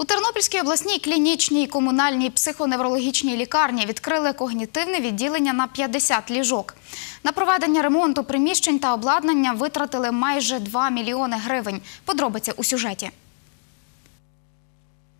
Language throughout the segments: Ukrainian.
У Тернопільській обласній клінічній комунальній психоневрологічній лікарні відкрили когнітивне відділення на 50 ліжок. На проведення ремонту приміщень та обладнання витратили майже 2 мільйони гривень. Подробиці у сюжеті.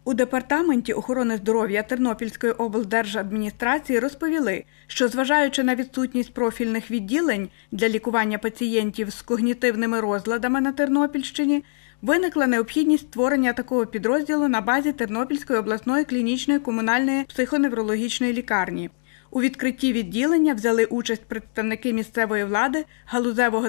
У департаменті охорони здоров'я Тернопільської облдержадміністрації розповіли, що зважаючи на відсутність профільних відділень для лікування пацієнтів з когнітивними розладами на Тернопільщині, виникла необхідність створення такого підрозділу на базі Тернопільської обласної клінічної комунальної психоневрологічної лікарні. У відкритті відділення взяли участь представники місцевої влади, галузевого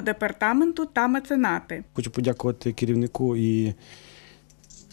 департаменту та меценати. Хочу подякувати керівнику і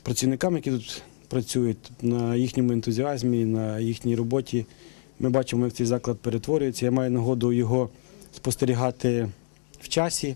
працівникам, які тут працюють на їхньому ентузіазмі, на їхній роботі. Ми бачимо, як цей заклад перетворюється. Я маю нагоду його спостерігати в часі,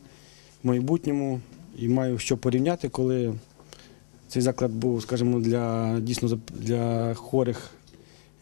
в майбутньому, і маю що порівняти, коли цей заклад був, скажімо, для дійсно для хворих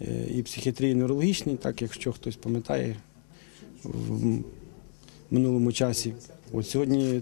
е, і психіатрії, і неврологічний, так якщо хтось пам'ятає в минулому часі. От сьогодні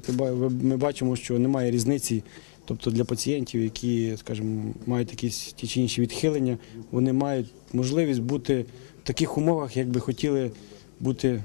ми бачимо, що немає різниці. Тобто для пацієнтів, які, скажімо, мають якісь ті чи інші відхилення, вони мають можливість бути в таких умовах, як би хотіли бути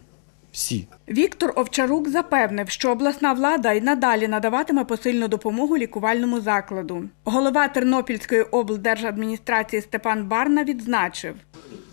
всі. Віктор Овчарук запевнив, що обласна влада й надалі надаватиме посильну допомогу лікувальному закладу. Голова Тернопільської облдержадміністрації Степан Барна відзначив,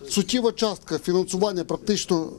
суттєва частка фінансування практично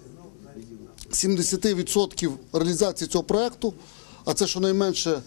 70% реалізації цього проекту, а це щонайменше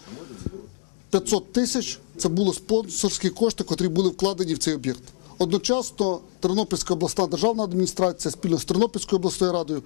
500 тисяч. Це були спонсорські кошти, котрі були вкладені в цей об'єкт. Одночасно Тернопільська обласна державна адміністрація спільно з Тернопільською обласною радою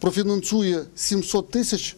профінансує 700 тисяч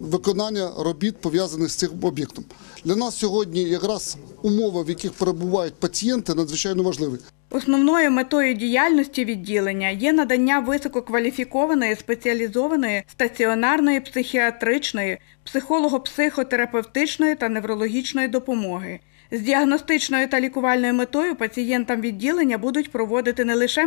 виконання робіт пов'язаних з цим об'єктом. Для нас сьогодні якраз умови, в яких перебувають пацієнти, надзвичайно важливі. Основною метою діяльності відділення є надання висококваліфікованої спеціалізованої стаціонарної психіатричної, психолого-психотерапевтичної та неврологічної допомоги. З діагностичною та лікувальною метою пацієнтам відділення будуть проводити не лише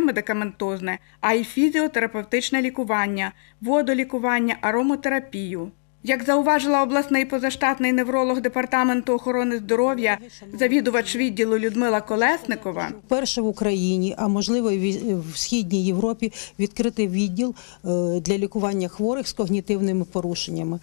медикаментозне, а й фізіотерапевтичне лікування, водолікування, аромотерапію. Як зауважила обласний позаштатний невролог департаменту охорони здоров'я, завідувач відділу Людмила Колесникова, Вперше в Україні, а можливо і в- східній Європі, відкритий відділ е, для лікування хворих з когнітивними порушеннями.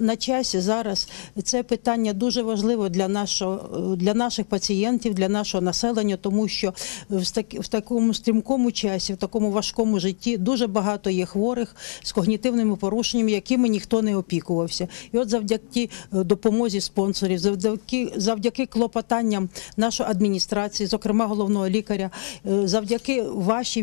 На, часі зараз це питання дуже важливе для нашого е, для наших пацієнтів, для нашого населення, тому що в, так- в такому стрімкому часі, в такому важкому житті дуже багато є хворих з когнітивними порушеннями, якими ніхто не опікувався. І от завдяки е, допомозі спонсорів, завдяки завдяки клопотанням нашої адміністрації, зокрема головного лікаря, е, завдяки вашій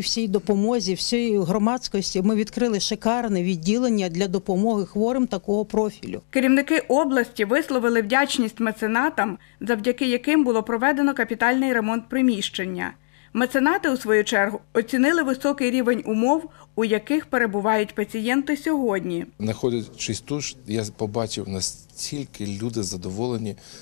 всій допомозі, всій громадськості, ми відкрили шикарне відділення для допомоги хворим такого профілю. керівники області висловили вдячність меценатам, завдяки яким було проведено капітальний ремонт приміщення. Меценати, у свою чергу, оцінили високий рівень умов, у яких перебувають пацієнти сьогодні. Знаходячись тут, я побачив настільки люди задоволені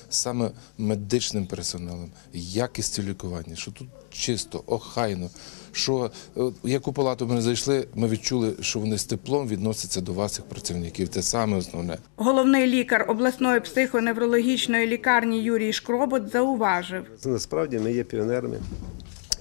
саме медичним персоналом, якістю лікування, що тут чисто, охайно. Що е, в яку палату ми не зайшли, ми відчули, що вони з теплом відносяться до ваших працівників. Це саме основне. Головний лікар обласної психоневрологічної лікарні Юрій Шкробот зауважив. Насправді ми є піонерами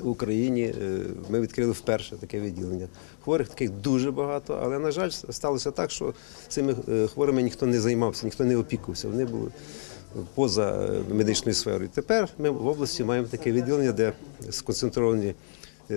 в Україні. Е, Ми відкрили вперше таке відділення. Хворих таких дуже багато, але на жаль, сталося так, що цими е, хворими ніхто не займався, ніхто не опікувався. Вони були поза е, медичною сферою. Тепер ми в області маємо таке відділення, де сконцентровані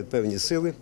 певні сили.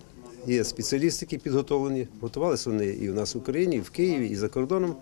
Є спеціалісти, які підготовлені. Готувалися вони і у нас в Україні, і в Києві, і за кордоном.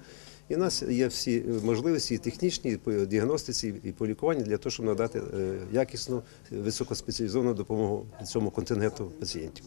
І в нас є всі можливості і технічні, і по діагностиці, і по лікуванню для того, щоб надати е, якісну, високоспеціалізовану допомогу цьому контингенту пацієнтів.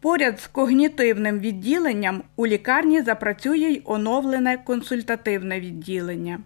Поряд з когнітивним відділенням у лікарні запрацює й оновлене консультативне відділення.